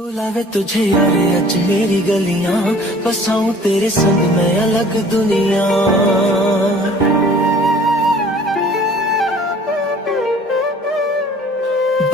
बुलावे तुझे यार, अज मेरी गलियाँ। बसाऊं तेरे संग मैं अलग दुनिया।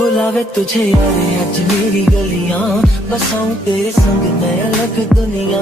बुलावे तुझे यार, अज मेरी गलियाँ। बसाऊं तेरे संग मैं अलग दुनिया।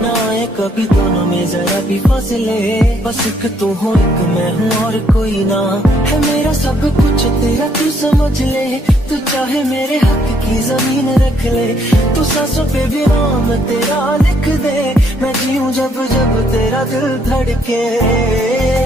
ना आए कभी दोनों में जरा भी फासले। बस एक तू हो, एक मैं हूँ, और कोई ना। है मेरा सब कुछ तू समझ ले, तू चाहे मेरे हक की ज़मीन रख ले। तू सांसों पे भी नाम तेरा लिख दे। मैं जीऊ जब जब तेरा दिल धड़के।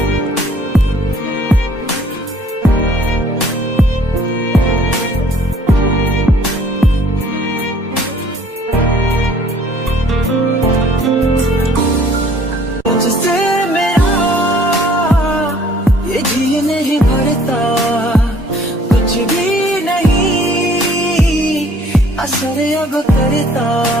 असर गुतरता करता।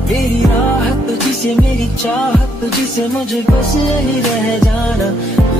मेरी राहत तुझसे मेरी चाहत तुझसे मुझे बस यही रह जाना।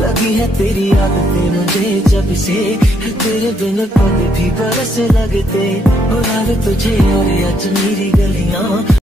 लगी है तेरी आदतें मुझे जब से। तेरे बिन पद भी बरस लगते। बुरा तुझे और आज मेरी गलियाँ।